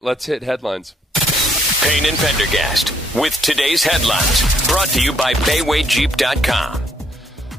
Let's hit headlines. Payne and Pendergast with today's headlines brought to you by BaywayJeep.com.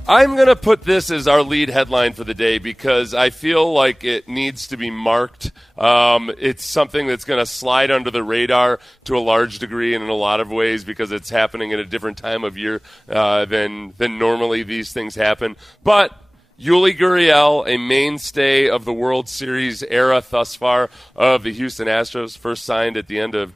I'm going to put this as our lead headline for the day because I feel like it needs to be marked. Um, it's something that's going to slide under the radar to a large degree and in a lot of ways because it's happening at a different time of year uh, than than normally these things happen. But Yuli Gurriel, a mainstay of the World Series era thus far of the Houston Astros, first signed at the end of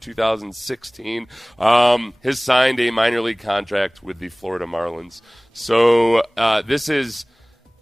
2016, um, has signed a minor league contract with the Florida Marlins. So uh, this is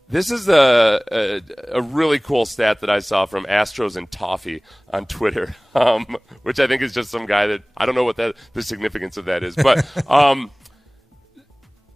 this is a, a, a, really cool stat that I saw from Astros and Toffee on Twitter, um, which I think is just some guy that I don't know what that the significance of that is, but. Um,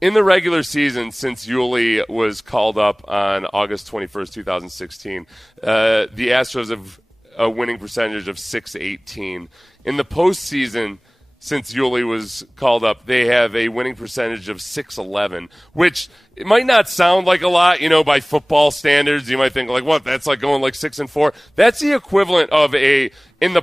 in the regular season, since Yuli was called up on August 21st, 2016, uh, the Astros have a winning percentage of 618. In the postseason, since Yuli was called up, they have a winning percentage of 611, which it might not sound like a lot, you know, by football standards. You might think like, what? That's like going like six and four. That's the equivalent of a in the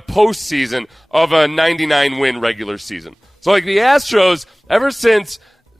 postseason of a 99 win regular season. So like the Astros, ever since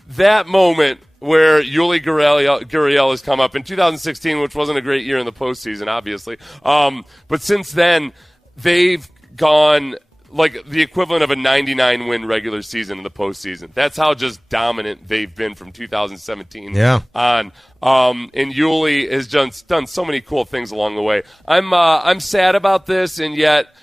that moment where Yuli Gurriel, has come up in 2016, which wasn't a great year in the postseason, obviously. Um, but since then, they've gone like the equivalent of a 99 win regular season in the postseason. That's how just dominant they've been from 2017 yeah. on. Um, and Yuli has done, done so many cool things along the way. I'm uh, I'm sad about this, and yet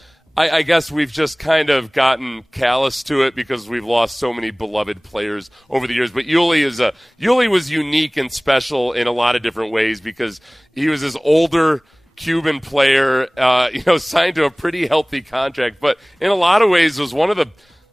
I, I, guess we've just kind of gotten callous to it because we've lost so many beloved players over the years. But Yuli is a Yuli was unique and special in a lot of different ways because he was this older Cuban player, uh, you know, signed to a pretty healthy contract, but in a lot of ways was one of the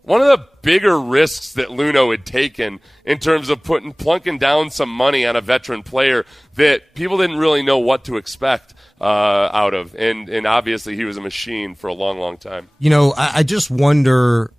one of the bigger risks that Luhnow had taken in terms of putting plunking down some money on a veteran player that people didn't really know what to expect uh, out of, and and obviously he was a machine for a long, long time. You know, I, I just wonder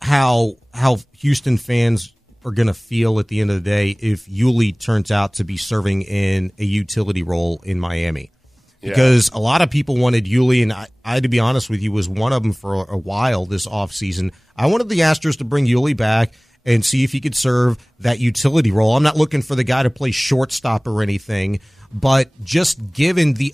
how how Houston fans are going to feel at the end of the day if Yuli turns out to be serving in a utility role in Miami because yeah. a lot of people wanted Yuli, and I, I, to be honest with you, was one of them for a while this offseason. I wanted the Astros to bring Yuli back and see if he could serve that utility role. I'm not looking for the guy to play shortstop or anything, but just given the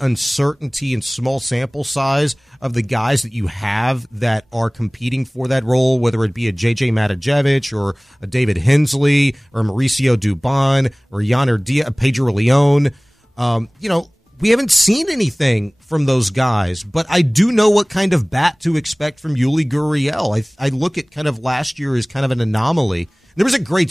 uncertainty and small sample size of the guys that you have that are competing for that role, whether it be a JJ Matijevic or a David Hensley or Mauricio Dubon or Yainer Diaz, Pedro Leon, um, you know, we haven't seen anything from those guys, but I do know what kind of bat to expect from Yuli Gurriel. I, I look at kind of last year as kind of an anomaly. There was a great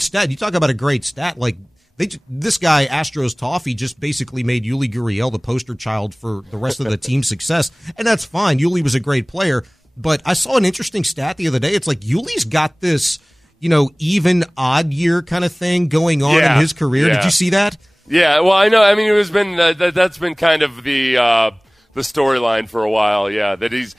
stat. You talk about a great stat. Like they, this guy Astros Toffee just basically made Yuli Gurriel the poster child for the rest of the team's success, and that's fine. Yuli was a great player, but I saw an interesting stat the other day. It's like Yuli's got this, you know, even odd year kind of thing going on yeah. in his career. Yeah. Did you see that? Yeah, well, I know. I mean, it has been uh, that, has been kind of the uh, the storyline for a while. Yeah, that he's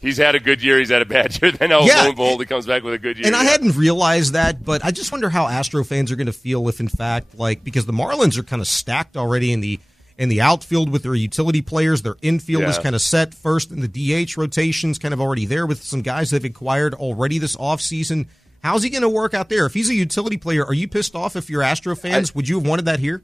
he's had a good year, he's had a bad year. Then, oh, yeah. lo and behold, he comes back with a good year. And yeah. I hadn't realized that, but I just wonder how Astro fans are going to feel if, in fact, like because the Marlins are kind of stacked already in the in the outfield with their utility players. Their infield yeah. is kind of set first, and the DH rotations kind of already there with some guys they've acquired already this offseason. How's he going to work out there? If he's a utility player, are you pissed off if you're Astro fans? I, Would you have wanted that here?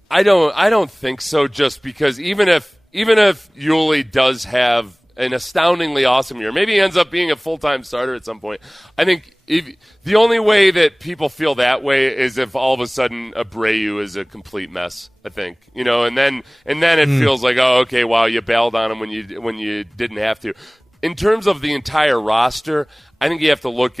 I don't. I don't think so. Just because even if even if Yuli does have an astoundingly awesome year, maybe he ends up being a full time starter at some point. I think if, the only way that people feel that way is if all of a sudden Abreu is a complete mess. I think you know, and then and then it mm. feels like oh okay, wow, you bailed on him when you when you didn't have to. In terms of the entire roster, I think you have to look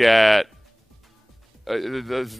at uh,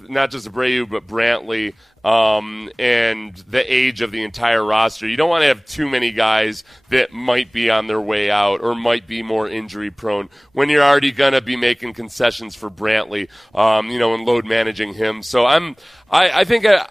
not just Abreu, but Brantley, um, and the age of the entire roster. You don't want to have too many guys that might be on their way out or might be more injury prone when you're already going to be making concessions for Brantley, um, you know, and load managing him. So I'm, I, I think. I, uh,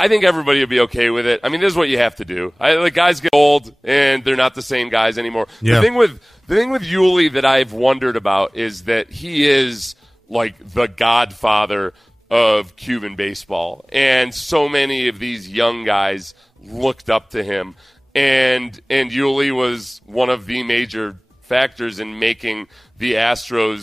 I think everybody will be okay with it. I mean, this is what you have to do. I, the guys get old, and they're not the same guys anymore. Yeah. The thing with the thing with Yuli that I've wondered about is that he is like the godfather of Cuban baseball. And so many of these young guys looked up to him. And and Yuli was one of the major factors in making the Astros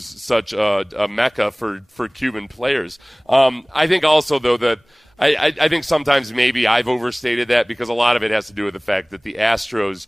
such a, a mecca for for Cuban players. Um, I think also though that. I, I, I think sometimes maybe I've overstated that because a lot of it has to do with the fact that the Astros,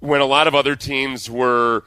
when a lot of other teams were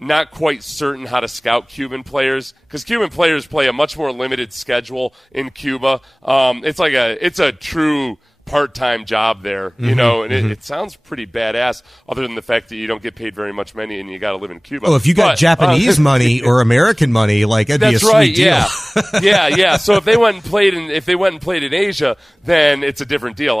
not quite certain how to scout Cuban players because Cuban players play a much more limited schedule in Cuba. Um, it's like a it's a true part-time job there, you Mm-hmm, know, and it, it sounds pretty badass. Other than the fact that you don't get paid very much money and you got to live in Cuba. Oh, if you got But, uh, Japanese money or American money, like that'd be a that's sweet right. deal. Yeah, yeah, yeah. So if they went and played in, if they went and played in Asia, then it's a different deal,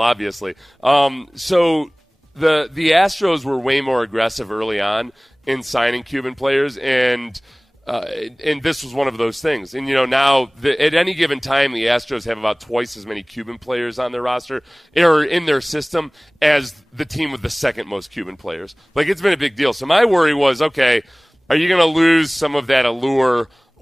obviously. Um, so the the Astros were way more aggressive early on in signing Cuban players, and uh, and this was one of those things. And you know now the, at any given time, the Astros have about twice as many Cuban players on their roster or in their system as the team with the second most Cuban players. Like it's been a big deal. So my worry was, okay, are you going to lose some of that allure?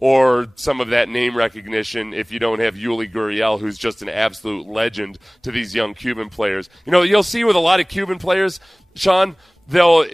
or some of that name recognition if you don't have Yuli Gurriel, who's just an absolute legend to these young Cuban players. You know, you'll see with a lot of Cuban players, Sean, they'll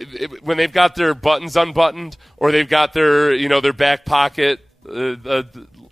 when they've got their buttons unbuttoned or they've got their you know their back pocket uh, uh,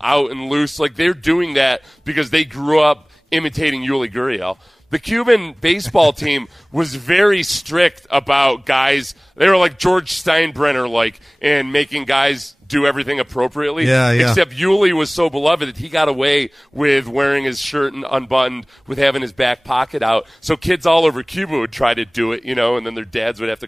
out and loose, like they're doing that because they grew up imitating Yuli Gurriel. The Cuban baseball team was very strict about guys. They were like George Steinbrenner, like, and making guys do everything appropriately. Yeah, yeah. Except Yuli was so beloved that he got away with wearing his shirt and unbuttoned, with having his back pocket out. So kids all over Cuba would try to do it, you know, and then their dads would have to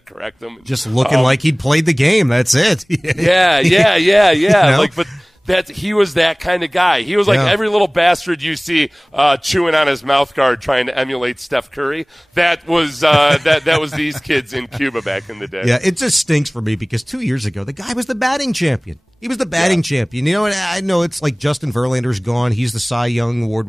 correct them. Just looking Um, like he'd played the game. That's it. yeah, yeah, yeah, yeah. know? Like, but that he was that kind of guy. He was like Yeah. every little bastard you see uh, chewing on his mouth guard, trying to emulate Steph Curry. That was uh, that that was these kids in Cuba back in the day. Yeah, it just stinks for me because two years ago the guy was the batting champion. He was the batting champion. You know, and I know it's like Justin Verlander's gone. He's the Cy Young Award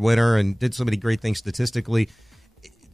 winner and did so many great things statistically.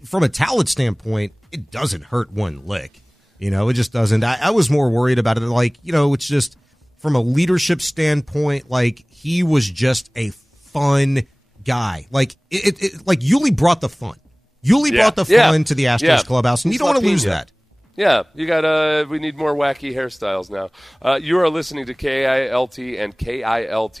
From a talent standpoint, it doesn't hurt one lick. You know, it just doesn't. I, I was more worried about it. Like, you know, it's just from a leadership standpoint, like he was just a fun guy. Like it, it, like Yuli brought the fun. Yuli Yeah. brought the Yeah. fun to the Astros Yeah. clubhouse, and you don't want to lose that. Yeah, you got. Uh, we need more wacky hairstyles now. Uh, you are listening to KILT and KILT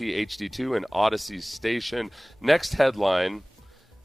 HD2 and Audacy Station. Next headline: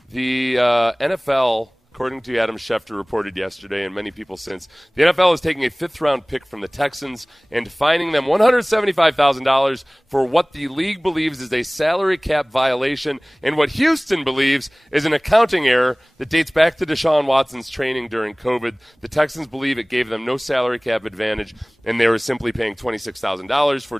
The uh, NFL, according to Adam Schefter, reported yesterday, and many people since, the NFL is taking a fifth-round pick from the Texans and fining them one hundred seventy-five thousand dollars for what the league believes is a salary cap violation, and what Houston believes is an accounting error that dates back to Deshaun Watson's training during COVID. The Texans believe it gave them no salary cap advantage, and they were simply paying $26,000 for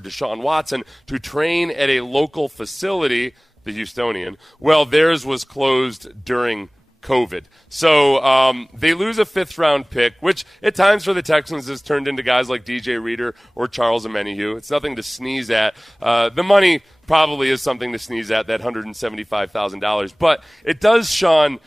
Deshaun Watson to train at a local facility, the Houstonian. Well, theirs was closed during COVID. So um, they lose a fifth round pick, which at times for the Texans has turned into guys like DJ Reader or Charles Omenihu. It's nothing to sneeze at. Uh, the money probably is something to sneeze at, that $175,000. But it does, Sean,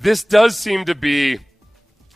this does seem to be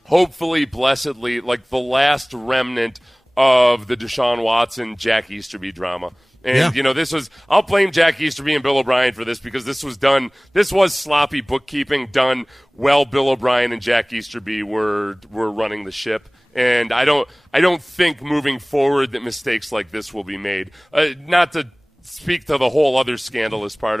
hopefully, blessedly, like the last remnant of the Deshaun Watson, Jack Easterby drama. And, Yeah. you know, this was, I'll blame Jack Easterby and Bill O'Brien for this because this was done, this was sloppy bookkeeping done while Bill O'Brien and Jack Easterby were, were running the ship. And I don't, I don't think moving forward that mistakes like this will be made. Uh, not to speak to the whole other scandalous part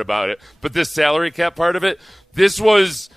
about it, but this salary cap part of it, this was,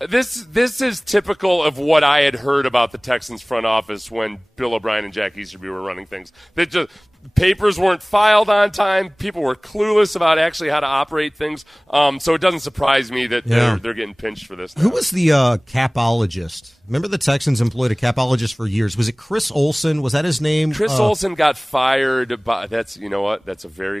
this this is typical of what I had heard about the Texans front office when Bill O'Brien and Jack Easterby were running things. They just papers weren't filed on time. People were clueless about actually how to operate things. Um, so it doesn't surprise me that Yeah. they're they're getting pinched for this. Now. Who was the uh, capologist? Remember the Texans employed a capologist for years. Was it Chris Olsen? Was that his name? Chris Uh, Olsen got fired. By, that's you know what? That's a very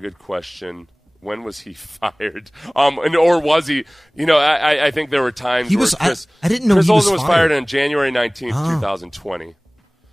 good question. When was he fired? Um, and, or was he? You know, I, I- I think there were times He was- I- Chris, I didn't know Chris he was Olsen was fired. fired on January nineteenth, two thousand twenty.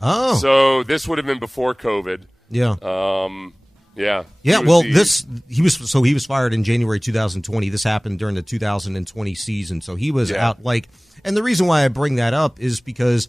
Oh, So this would have been before COVID. yeah, Um, yeah. yeah. Well, the- this he was so he was fired in January 2020. This happened during the 2020 season, so he was Yeah. out. Like, and the reason why I bring that up is because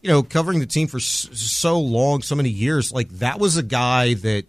you know covering the team for so long, so many years, like that was a guy that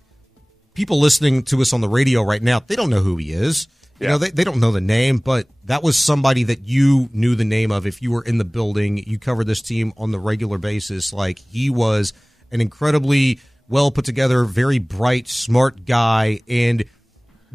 people listening to us on the radio right now, they don't know who he is. You Yeah. know, they, they don't know the name, but that was somebody that you knew the name of if you were in the building, you covered this team on the regular basis. Like he was an incredibly well put together, very bright, smart guy, and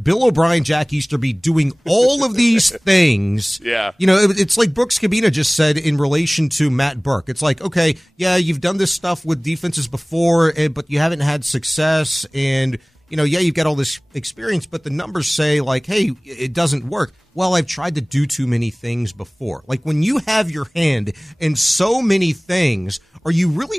Bill O'Brien, Jack Easterby doing all of these things. Yeah. You know, it- it's like Brooks Kubena just said in relation to Matt Burke. It's like, okay, yeah, you've done this stuff with defenses before, eh, but you haven't had success. And, you know, yeah, you've got all this experience, but the numbers say, like, hey, it doesn't work. Well, I've tried to do too many things before. Like, when you have your hand in so many things, are you really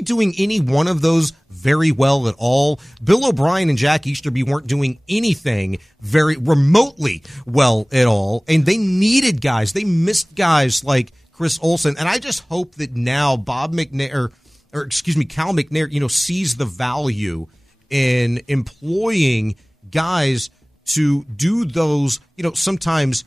doing any one of those very well at all? Bill O'Brien and Jack Easterby weren't doing anything very remotely well at all, and they needed guys. They missed guys like Chris Olsen, and I just hope that now Bob McNair, or, or excuse me, Cal McNair, you know, sees the value in employing guys to do those, you know, sometimes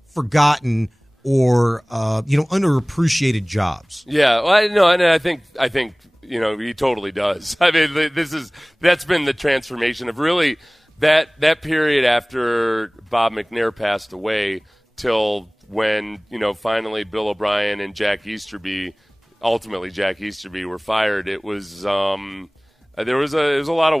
forgotten or uh, you know underappreciated jobs. Yeah, well, I, no, and I think I think you know he totally does. I mean, this is that's been the transformation of really that that period after Bob McNair passed away till when you know finally Bill O'Brien and Jack Easterby, ultimately Jack Easterby, were fired. It was. Um, there was a there was a lot of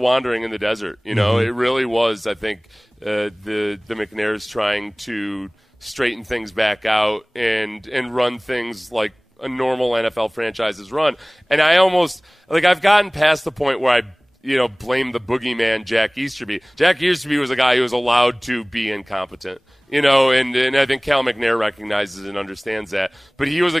wandering in the desert. You know, it really was. I think uh, the the McNairs trying to straighten things back out and and run things like a normal NFL franchises run. And I almost like I've gotten past the point where I you know blame the boogeyman Jack Easterby. Jack Easterby was a guy who was allowed to be incompetent. You know, and, and I think Cal McNair recognizes and understands that. But he was a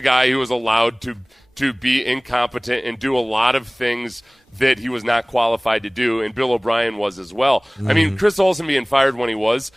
guy who was allowed to to be incompetent and do a lot of things that he was not qualified to do, and Bill O'Brien was as well. I mean, Chris Olsen being fired when he was,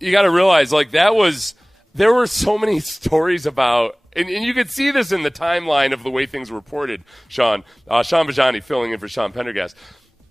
you got to realize like that was there were so many stories about. And, and you could see this in the timeline of the way things were reported, Sean. Uh, Sean Bajani filling in for Sean Pendergast.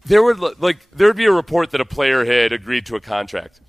There would like there would be a report that a player had agreed to a contract,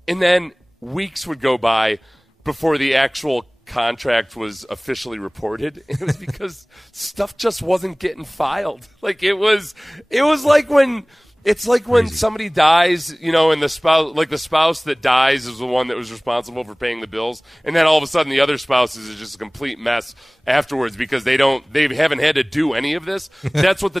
and then weeks would go by before the actual contract was officially reported. It was because stuff just wasn't getting filed. Like it was, it was like when. It's like when somebody dies, you know, and the spouse, like the spouse that dies is the one that was responsible for paying the bills, and then all of a sudden the other spouses is just a complete mess afterwards because they don't, they haven't had to do any of this. That's what the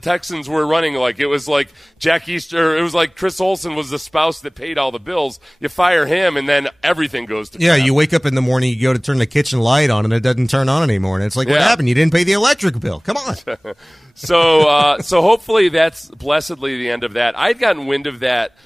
Texans were running like. It was like Jack Easter, it was like Chris Olsen was the spouse that paid all the bills. You fire him, and then everything goes to Yeah, crap. you wake up in the morning, you go to turn the kitchen light on, and it doesn't turn on anymore. And it's like, what happened? You didn't pay the electric bill. Come on. so uh, so hopefully that's blessedly the end of that. I'd gotten wind of that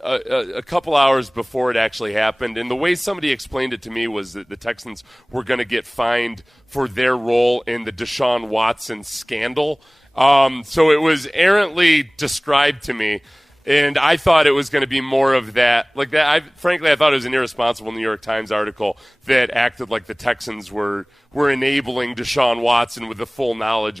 a, a, a couple hours before it actually happened, and the way somebody explained it to me was that the Texans were going to get fined for their role in the Deshaun Watson scandal. Um, so it was errantly described to me. And I thought it was going to be more of that, like that. I frankly, I thought it was an irresponsible New York Times article that acted like the Texans were were enabling Deshaun Watson with the full knowledge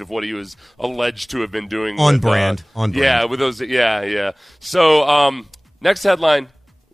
of what he was alleged to have been doing. On with, uh, brand. On brand. Yeah, with those. Yeah, yeah. So um, next headline: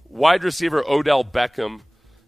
Wide receiver Odell Beckham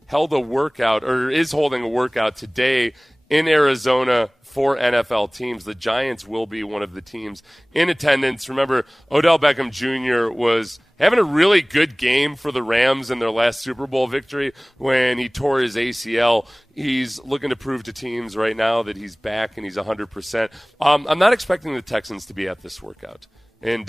held a workout or is holding a workout today in Arizona for NFL teams. The Giants will be one of the teams in attendance. Remember, Odell Beckham Jr. was having a really good game for the Rams in their last Super Bowl victory when he tore his ACL. He's looking to prove to teams right now that he's back and he's 100%. Um, I'm not expecting the Texans to be at this workout. And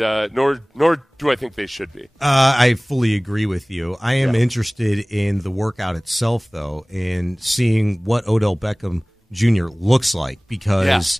uh, nor nor do I think they should be. Uh, I fully agree with you. I am interested in the workout itself, though, and seeing what Odell Beckham Jr. looks like because,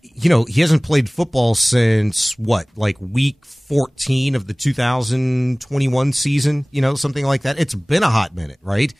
you know, he hasn't played football since what, like week 14 of the 2021 season, you know, something like that. It's been a hot minute, right?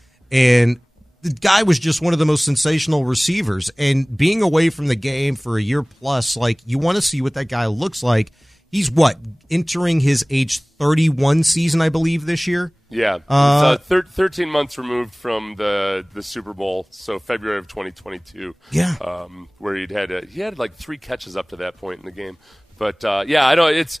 And the guy was just one of the most sensational receivers. And being away from the game for a year plus, like, you want to see what that guy looks like. He's what entering his age 31 season, I believe, this year. Yeah, it's, uh, thir- thirteen months removed from the the Super Bowl, so February of 2022. Yeah. um, where he'd had a, he had like three catches up to that point in the game, but uh, yeah, I know it's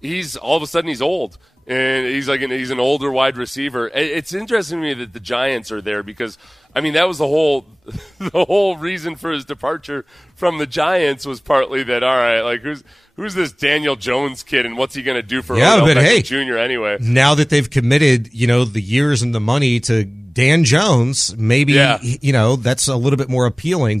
he's all of a sudden he's old and he's like an, he's an older wide receiver. It's interesting to me that the Giants are there because I mean that was the whole the whole reason for his departure from the Giants was partly that all right, like who's who's this Daniel Jones kid and what's he going to do for Yeah, Odell but Beckham hey. Jr. anyway? Now that they've committed, you know, the years and the money to Dan Jones, maybe, Yeah. you know, that's a little bit more appealing.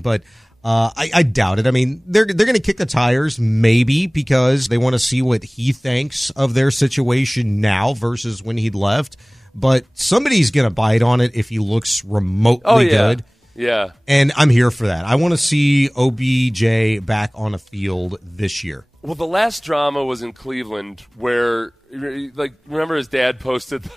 But Uh, I, I doubt it. I mean, they're they're going to kick the tires, maybe because they want to see what he thinks of their situation now versus when he'd left. But somebody's going to bite on it if he looks remotely Oh, yeah. good. Yeah. And I'm here for that. I want to see OBJ back on a field this year. Well, the last drama was in Cleveland, where like remember his dad posted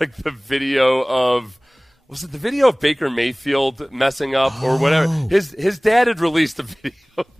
like the video of was it the video of Baker Mayfield messing up or whatever? Oh. His his dad had released a video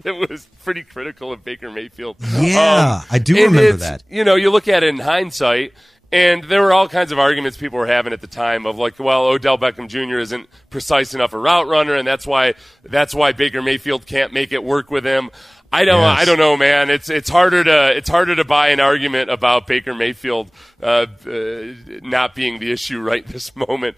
that was pretty critical of Baker Mayfield. Yeah, um, I do remember that. You know, you look at it in hindsight. And there were all kinds of arguments people were having at the time of like, well, Odell Beckham Jr. isn't precise enough a route runner, and that's why that's why Baker Mayfield can't make it work with him. I don't. Yes. I don't know, man. It's it's harder to it's harder to buy an argument about Baker Mayfield uh, uh, not being the issue right this moment.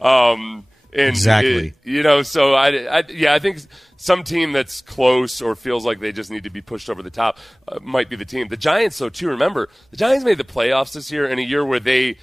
Um, and Exactly. it- you know, so I, I yeah, I think some team that's close or feels like they just need to be pushed over the top uh, might be the team. The Giants, though, too. Remember, the Giants made the playoffs this year in a year where they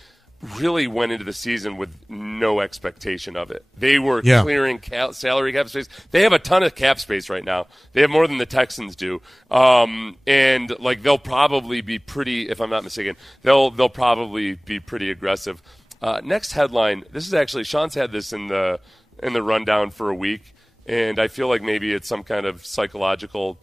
really went into the season with no expectation of it. They were Yeah. clearing ca- salary cap space. They have a ton of cap space right now. They have more than the Texans do. Um, and like they'll probably be pretty. If I'm not mistaken, they'll they'll probably be pretty aggressive. Uh, next headline. This is actually Sean's had this in the in the rundown for a week, and I feel like maybe it's some kind of psychological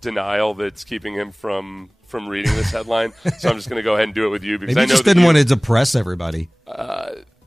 denial that's keeping him from from reading this headline. so I'm just going to go ahead and do it with you because Maybe I know just didn't you- want to depress everybody.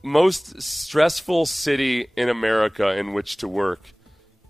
most stressful city in America in which to work,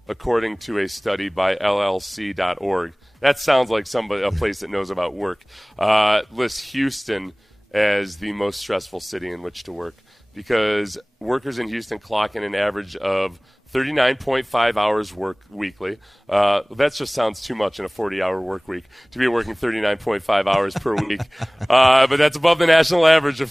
according to a study by LLC.org. That sounds like somebody a place that knows about work. Uh, lists Houston as the most stressful city in which to work because workers in Houston clock in an average of 39.5 hours work weekly. Uh, that just sounds too much in a 40-hour work week to be working 39.5 hours per week. Uh, but that's above the national average of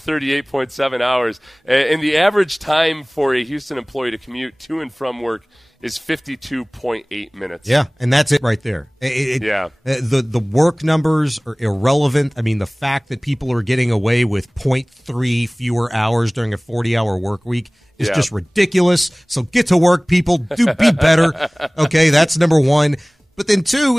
38.7 hours. And the average time for a Houston employee to commute to and from work is 52.8 minutes. Yeah, and that's it right there. It- it- Yeah. uh, the the work numbers are irrelevant. I mean, the fact that people are getting away with 0.3 fewer hours during a 40-hour work week is Yeah. just ridiculous. So get to work, people. Do be better. Okay, that's number 1. But then two,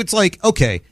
it's like, okay,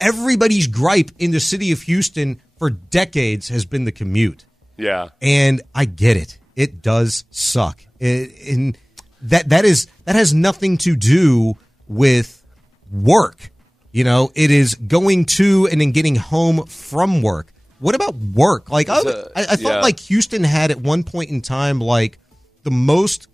everybody's gripe in the city of Houston for decades has been the commute Yeah. and I get it. It does suck, It- and that that is that has nothing to do with work. You know, it is going to and then getting home from work. What about work? Like I, a- I, I thought, yeah. like Houston had at one point in time, like the most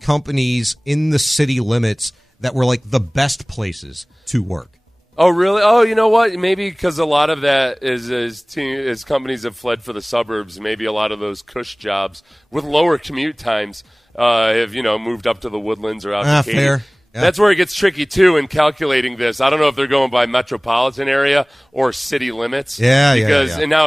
companies in the city limits that were like the best places to work. Oh, really? Oh, you know what? Maybe because a lot of that is is, te- is companies have fled for the suburbs. Maybe a lot of those cush jobs with lower commute times uh, have you know moved up to the woodlands or out Ah, to Katy. fair. Yeah. That's where it gets tricky too in calculating this. I don't know if they're going by metropolitan area or city limits. Yeah, yeah, because yeah. and now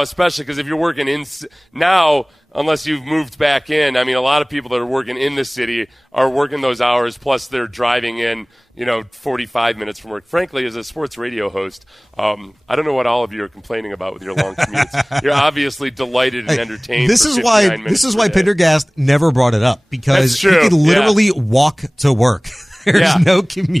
especially because if you're working in now, unless you've moved back in, I mean, a lot of people that are working in the city are working those hours. Plus, they're driving in, you know, 45 minutes from work. Frankly, as a sports radio host, um, I don't know what all of you are complaining about with your long commutes. you're obviously delighted and entertained. This for is 59 why this is why day. Pendergast never brought it up because he could yeah. literally walk to work. There's Yeah. no commute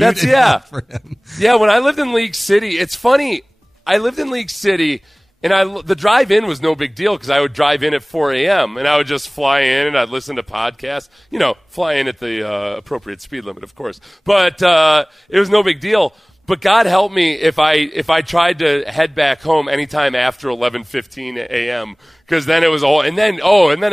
That's- yeah. for him. Yeah, when I lived in League City, it's funny. I lived in League City, and I the drive in was no big deal because I would drive in at 4 a.m. and I would just fly in and I'd listen to podcasts. You know, fly in at the uh, appropriate speed limit, of course. But uh, it was no big deal. But God help me if I if I tried to head back home anytime after 11:15 a.m. because then it was all and then oh and then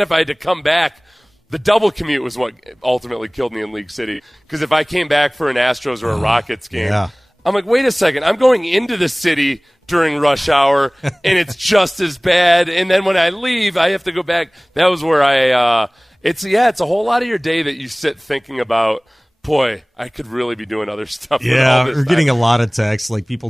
if I had to come back. The double commute was what ultimately killed me in League City. Because if I came back for an Astros or a Rockets game, yeah. I'm like, wait a second. I'm going into the city during rush hour, and it's just as bad. And then when I leave, I have to go back. That was where I. Uh, it's yeah, it's a whole lot of your day that you sit thinking about. Boy, I could really be doing other stuff. Yeah, we're getting a lot of texts like people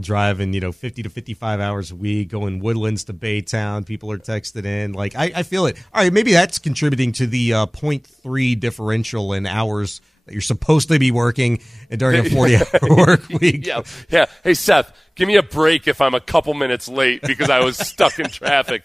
driving, you know, 50 to 55 hours a week, going Woodlands to Baytown. People are texted in. Like, I, I feel it. All right, maybe that's contributing to the uh, 0.3 differential in hours that you're supposed to be working during a 40 hour work week. Yeah, yeah. Hey Seth, give me a break if I'm a couple minutes late because I was stuck in traffic.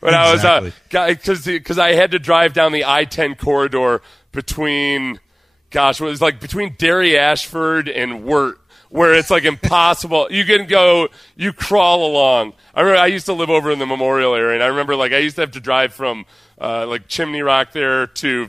When I was Exactly. uh, because because I had to drive down the I-10 corridor between, gosh, it was like between Dairy Ashford and Wirt where it's like impossible. You can go, you crawl along. I remember I used to live over in the Memorial area, and I remember like I used to have to drive from uh, like Chimney Rock there to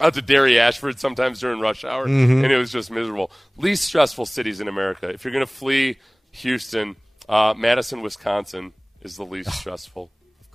out to Dairy Ashford sometimes during rush hour, Mm-hmm. and it was just miserable. Least stressful cities in America. If you're going to flee Houston, uh, Madison, Wisconsin is the least stressful.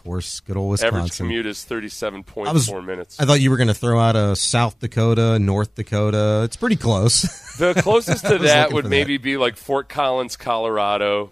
Course, good old Wisconsin. Average commute is 37.4 I minutes. I thought you were going to throw out a South Dakota, North Dakota. It's pretty close. The closest to that would maybe be like Fort Collins, Colorado,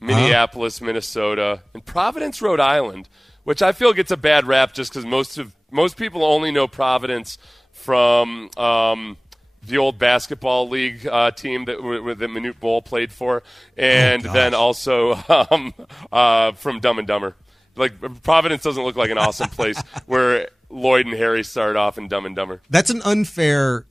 Minneapolis, Minnesota, and Providence, Rhode Island, which I feel gets a bad rap just because most of most people only know Providence from um, the old basketball league uh, team that, w- that Manute Bol played for, and gosh. then also um, uh, from Dumb and Dumber. Like Providence doesn't look like an awesome place where Lloyd and Harry start off in Dumb and Dumber. That's an unfair,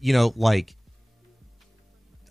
you know, like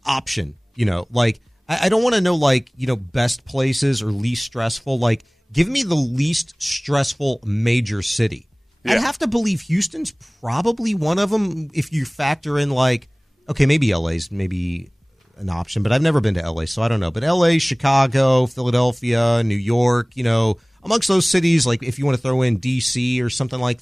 option. You know, like I, I don't want to know like you know best places or least stressful. Like, give me the least stressful major city. Yeah. I'd have to believe Houston's probably one of them if you factor in like okay, maybe LA's maybe an option, but I've never been to LA, so I don't know. But LA, Chicago, Philadelphia, New York, you know, amongst those cities, like if you want to throw in DC or something like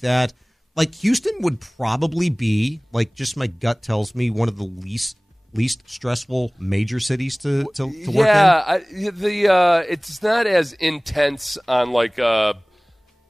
that, like Houston would probably be like just my gut tells me one of the least least stressful major cities to to, to work in. yeah, the uh, it's not as intense on like a,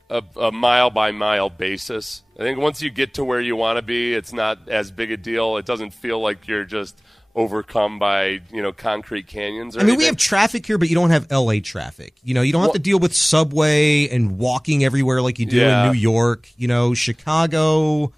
a, a mile by mile basis. I think once you get to where you want to be, it's not as big a deal. It doesn't feel like you're just overcome by you know concrete canyons. Or I mean, we have traffic here, but you don't have LA traffic. You know, you don't have Well- to deal with subway and walking everywhere like you do Yeah. in New York. You know, Chicago.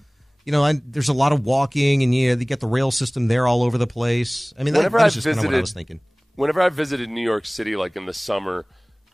You know, and there's a lot of walking, and yeah, they get the rail system there all over the place. I mean, Whenever that was I've just of what I visited- was thinking. whenever I visited New York City, like in the summer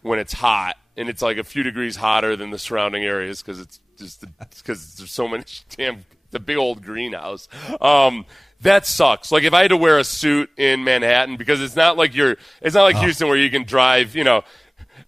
when it's hot and it's like a few degrees hotter than the surrounding areas because it's just because there's so many damn the big old greenhouse. Um, that sucks. Like if I had to wear a suit in Manhattan because it's not like you're it's not like Houston where you can drive. You know.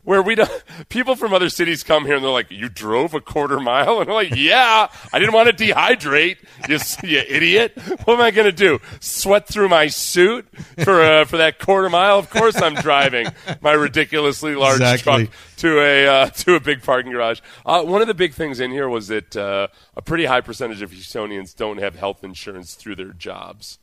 Where we don't, people from other cities come here and they're like, "You drove a quarter mile," and I'm like, "Yeah, I didn't want to dehydrate, you, you idiot. What am I going to do? Sweat through my suit for uh, for that quarter mile? Of course, I'm driving my ridiculously large Exactly. truck to a uh, to a big parking garage. Uh, one of the big things in here was that uh, a pretty high percentage of Houstonians don't have health insurance through their jobs,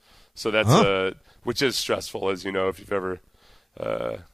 so that's Huh. uh, which is stressful, as you know, if you've ever.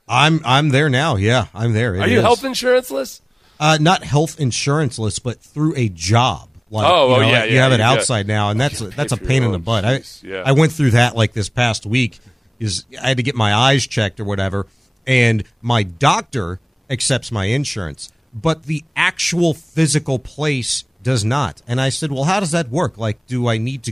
I'm I'm there now. Yeah, I'm there. It Are you is. health insuranceless? Uh, not health insuranceless, but through a job. Like, Oh, you oh, know, yeah, You yeah, have it you got- outside now, and that's a, that's a pain in the butt. I yeah. I went through that like this past week. Is I had to get my eyes checked or whatever, and my doctor accepts my insurance, but the actual physical place does not. And I said, "Well, how does that work? Like, do I need to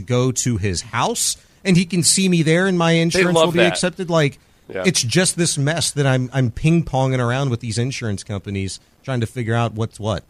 go to his house and he can see me there, and my insurance will be that. accepted?" Like. Yeah. It's just this mess that I'm I'm ping ponging around with these insurance companies trying to figure out what's what.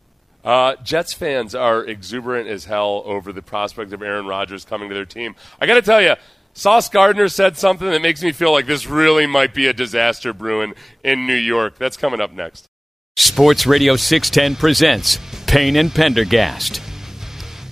Uh, Jets fans are exuberant as hell over the prospect of Aaron Rodgers coming to their team. I got to tell you, Sauce Gardner said something that makes me feel like this really might be a disaster brewing in New York. That's coming up next. Sports Radio 610 presents Payne and Pendergast.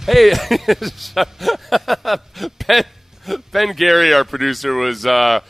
Hey, Ben, ben Gary, our producer, was uh,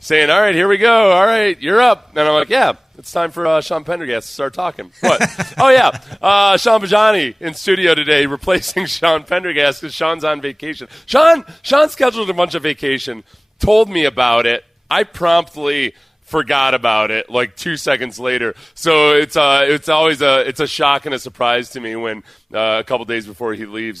saying, "All right, here we go. All right, you're up." And I'm like, "Yeah, it's time for uh, Sean Pendergast to start talking." What? oh yeah, uh, Sean Bajani in studio today, replacing Sean Pendergast because Sean's on vacation. Sean, Sean scheduled a bunch of vacation, told me about it. I promptly forgot about it like two seconds later. So it's uh it's always a it's a shock and a surprise to me when uh, a couple days before he leaves,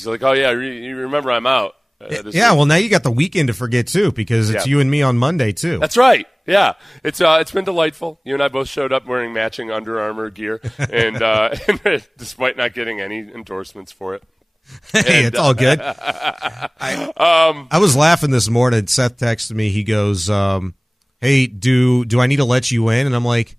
he's like, "Oh yeah, re- you remember I'm out." Uh, Yeah, week." well now you got the weekend to forget too because it's Yeah. you and me on Monday too. That's right. Yeah, it's uh, it's been delightful. You and I both showed up wearing matching Under Armour gear, and, uh, and despite not getting any endorsements for it. hey, it's all good. I, Um, I was laughing this morning. Seth texted me. He goes, um, "Hey, do do I need to let you in?" And I'm like,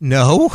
"No,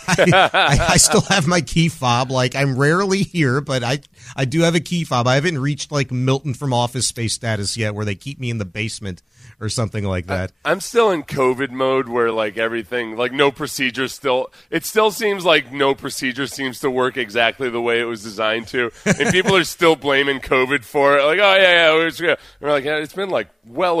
I, I, still have my key fob. Like I'm rarely here, but I I do have a key fob. I haven't reached like Milton from Office Space status yet, where they keep me in the basement or something like that. I, am still in COVID mode where like everything, like no procedure still. It still seems like no procedure seems to work exactly the way it was designed to, and people are still blaming COVID for it. Like, oh yeah, yeah, we're, we're like, yeah, it's been like well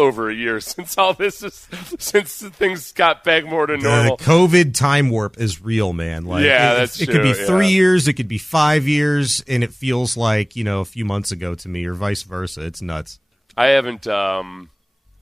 over a year since all this is since things got back more to normal. The COVID time warp is real, man. Like, yeah, it, that's it true, could be three yeah. years, it could be five years, and it feels like you know a few months ago to me, or vice versa. It's nuts. I haven't. um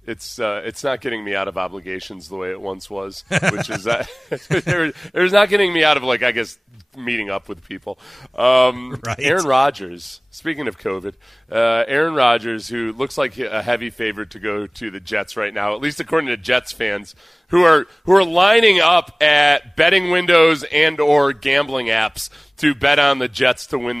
it's uh, it's not getting me out of obligations the way it once was, which is uh, it's not getting me out of like I guess meeting up with people. Um, right. Aaron Rodgers. Speaking of COVID, uh, Aaron Rodgers, who looks like a heavy favorite to go to the Jets right now, at least according to Jets fans who are who are lining up at betting windows and or gambling apps to bet on the Jets to win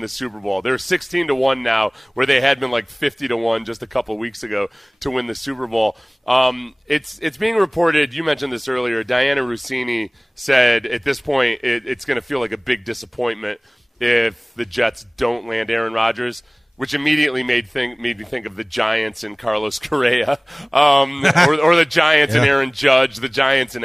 the Super Bowl. They're 16 to 1 now where they had been like 50 to 1 just a couple weeks ago to win the Super Bowl. Um, it's it's being reported, you mentioned this earlier, Dianna Russini said at this point it, it's going to feel like a big disappointment if the Jets don't land Aaron Rodgers which immediately made think made me think of the Giants and Carlos Correa, um, or, or, the Giants yeah. and Aaron Judge, the Giants and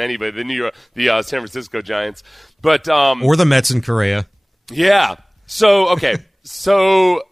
anybody, the New York, the uh, San Francisco Giants, but um, or the Mets and Correa. Yeah. So okay, so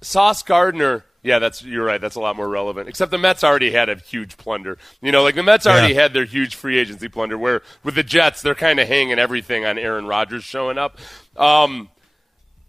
Sauce Gardner. Yeah, that's you're right. That's a lot more relevant. Except the Mets already had a huge plunder. You know, like the Mets already yeah. had their huge free agency plunder. Where with the Jets, they're kind of hanging everything on Aaron Rodgers showing up. Um,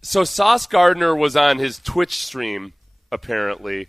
so Sauce Gardner was on his Twitch stream apparently,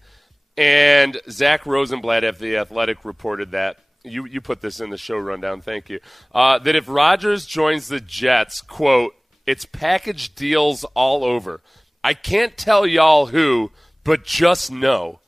and Zach Rosenblatt of the Athletic reported that you you put this in the show rundown. Thank you. Uh, that if Rodgers joins the Jets, quote, it's package deals all over. I can't tell y'all who, but just know.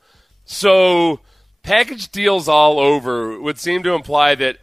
So package deals all over would seem to imply that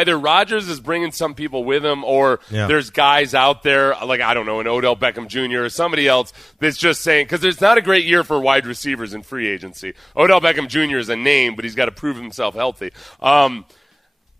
either Rodgers is bringing some people with him, or yeah. there's guys out there like I don't know, an Odell Beckham Jr. or somebody else that's just saying because there's not a great year for wide receivers in free agency. Odell Beckham Jr. is a name, but he's got to prove himself healthy. Um,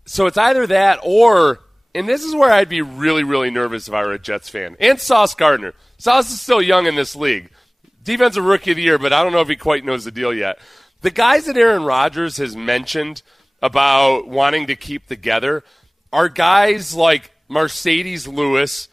so it's either that or. And this is where I'd be really, really nervous if I were a Jets fan. And Sauce Gardner. Sauce is still young in this league. Defensive rookie of the year, but I don't know if he quite knows the deal yet. The guys that Aaron Rodgers has mentioned – about wanting to keep together are guys like Marcedes Lewis,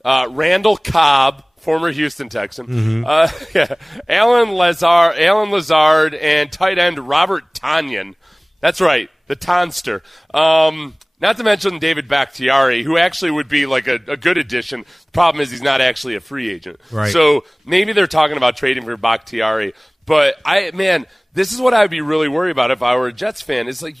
uh, Randall Cobb, former Houston Texan, mm-hmm. uh, yeah, Allen Lazard, Allen Lazard, and tight end Robert Tonyan. That's right, the Tonster. Um, not to mention David Bakhtiari, who actually would be like a, a, good addition. The problem is he's not actually a free agent. Right. So maybe they're talking about trading for Bakhtiari. But I, man, this is what I'd be really worried about if I were a Jets fan. It's like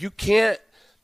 you can't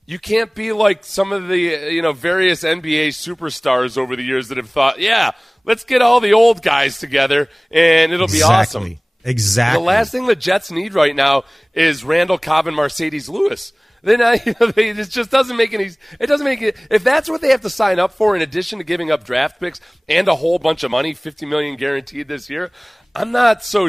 you can't be like some of the you know various NBA superstars over the years that have thought, yeah, let's get all the old guys together and it'll exactly. be awesome. Exactly. The last thing the Jets need right now is Randall Cobb and Marcedes Lewis. Then I, you know, they, it just doesn't make any. It doesn't make it. If that's what they have to sign up for, in addition to giving up draft picks and a whole bunch of money, fifty million guaranteed this year, I'm not so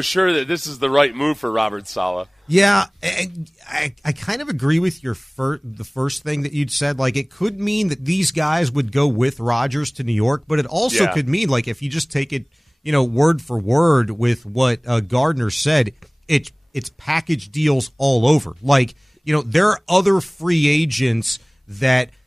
sure that this is the right move for Robert Saleh. Yeah, I, I kind of agree with your fir- the first thing that you'd said. Like, it could mean that these guys would go with Rodgers to New York, but it also yeah. could mean, like, if you just take it, you know, word for word with what uh, Gardner said, it's it's package deals all over. Like, you know, there are other free agents that –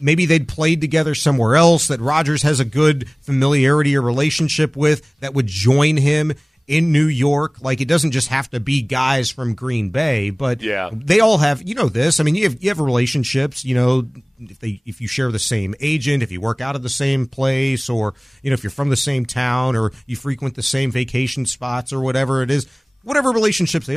maybe they'd played together somewhere else that Rodgers has a good familiarity or relationship with that would join him in New York. Like it doesn't just have to be guys from Green Bay, but yeah. they all have you know this. I mean, you have you have relationships. You know, if they if you share the same agent, if you work out of the same place, or you know if you're from the same town, or you frequent the same vacation spots, or whatever it is, whatever relationships they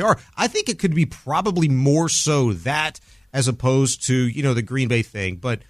are. I think it could be probably more so that as opposed to you know the Green Bay thing, but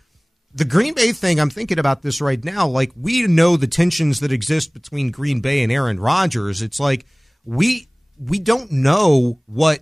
the Green Bay thing, I'm thinking about this right now. Like, we know the tensions that exist between Green Bay and Aaron Rodgers. It's like we we don't know what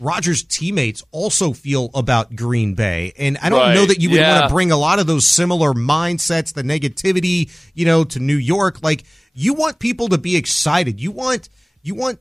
Rodgers' teammates also feel about Green Bay. And I don't right. know that you would yeah. want to bring a lot of those similar mindsets, the negativity, you know, to New York. Like, you want people to be excited. You want you want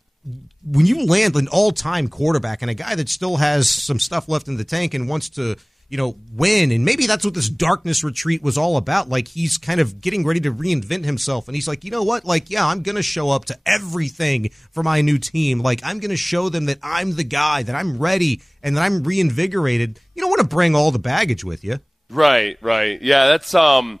when you land an all-time quarterback and a guy that still has some stuff left in the tank and wants to you know, win. And maybe that's what this darkness retreat was all about. Like he's kind of getting ready to reinvent himself. And he's like, you know what? Like, yeah, I'm going to show up to everything for my new team. Like, I'm going to show them that I'm the guy, that I'm ready, and that I'm reinvigorated. You don't want to bring all the baggage with you. Right, right. Yeah, that's um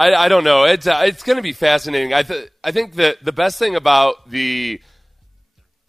I, I don't know. It's uh, it's going to be fascinating. I th- I think that the best thing about the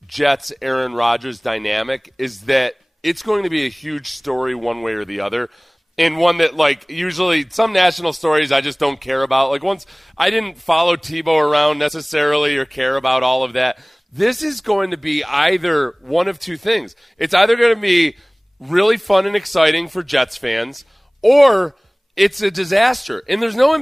Jets Aaron Rodgers dynamic is that it's going to be a huge story one way or the other. And one that, like, usually some national stories I just don't care about. Like, once I didn't follow Tebow around necessarily or care about all of that. This is going to be either one of two things. It's either going to be really fun and exciting for Jets fans, or it's a disaster. And there's no in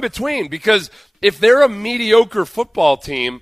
between because if they're a mediocre football team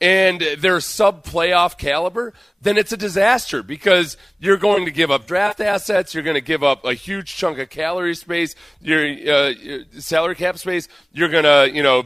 and they're sub playoff caliber, then it's a disaster because you're going to give up draft assets, you're going to give up a huge chunk of calorie space, your, uh, your salary cap space, you're going to, you know,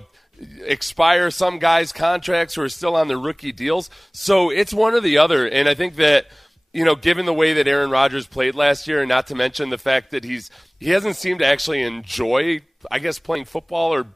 expire some guys' contracts who are still on their rookie deals. So it's one or the other. And I think that you know, given the way that Aaron Rodgers played last year, and not to mention the fact that he's he hasn't seemed to actually enjoy, I guess, playing football, or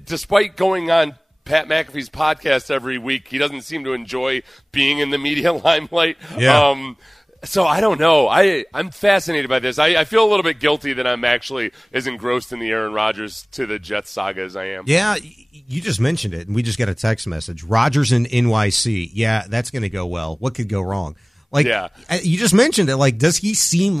despite going on Pat McAfee's podcast every week, he doesn't seem to enjoy being in the media limelight. Yeah. Um, so I don't know. I I'm fascinated by this. I, I feel a little bit guilty that I'm actually as engrossed in the Aaron Rodgers to the Jets saga as I am. Yeah, you just mentioned it, and we just got a text message. Rodgers in NYC. Yeah, that's going to go well. What could go wrong? Like, yeah. you just mentioned it. Like, does he seem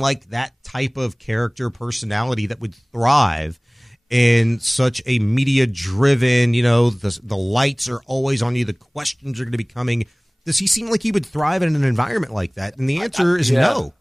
like that type of character personality that would thrive in such a media driven, you know, the, the lights are always on you, the questions are going to be coming. Does he seem like he would thrive in an environment like that? And the answer is yeah. no.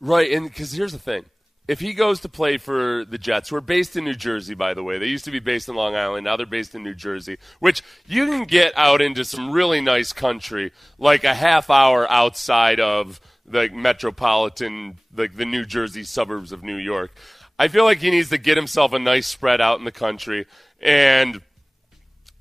Right. And because here's the thing if he goes to play for the Jets, who are based in New Jersey, by the way, they used to be based in Long Island. Now they're based in New Jersey, which you can get out into some really nice country, like a half hour outside of the metropolitan, like the New Jersey suburbs of New York. I feel like he needs to get himself a nice spread out in the country and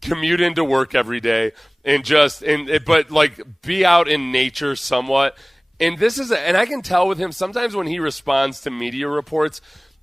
commute into work every day and just and eh, but like be out in nature somewhat and this is, a, and I can tell with him sometimes when he responds to media reports,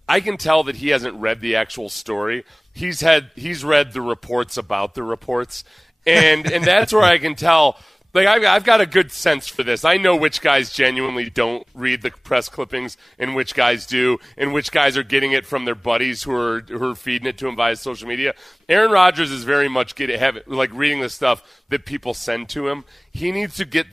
I can tell that he hasn't read the actual story. He's had, he's read the reports about the reports, and and that's where I can tell like I've, I've got a good sense for this. I know which guys genuinely don't read the press clippings and which guys do, and which guys are getting it from their buddies who are who are feeding it to him via social media. Aaron Rodgers is very much getting have like reading the stuff that people send to him. He needs to get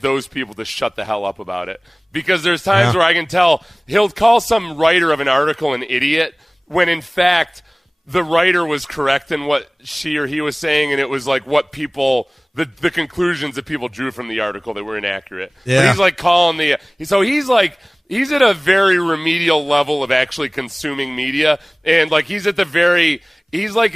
those people to shut the hell up about it because there's times yeah. where I can tell he'll call some writer of an article an idiot when in fact the writer was correct in what she or he was saying, and it was like what people the the conclusions that people drew from the article that were inaccurate. Yeah. But he's like calling the so he's like he's at a very remedial level of actually consuming media, and like he's at the very he's like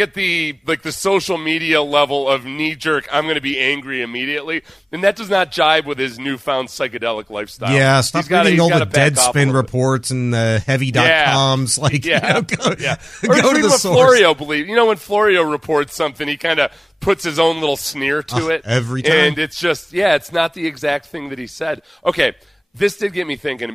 at the like the social media level of knee jerk i'm going to be angry immediately. And that does not jibe with his newfound psychedelic lifestyle. Yeah stop he's reading gotta, all the deadspin reports and the heavy yeah. coms like yeah, you know, go, yeah. or go to the what source. florio believes you know when florio reports something he kind of puts his own little sneer to uh, it. every time. And it's just yeah it's not the exact thing that he said. Okay this did get me thinking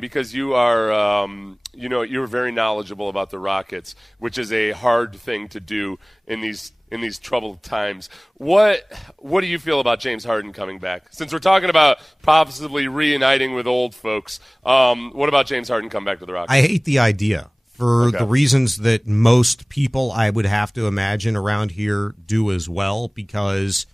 because you are, um, you know, you're very knowledgeable about the Rockets, which is a hard thing to do in these in these troubled times. What what do you feel about James Harden coming back? Since we're talking about possibly reuniting with old folks, um, what about James Harden coming back to the Rockets? I hate the idea for okay. the reasons that most people I would have to imagine around here do as well, because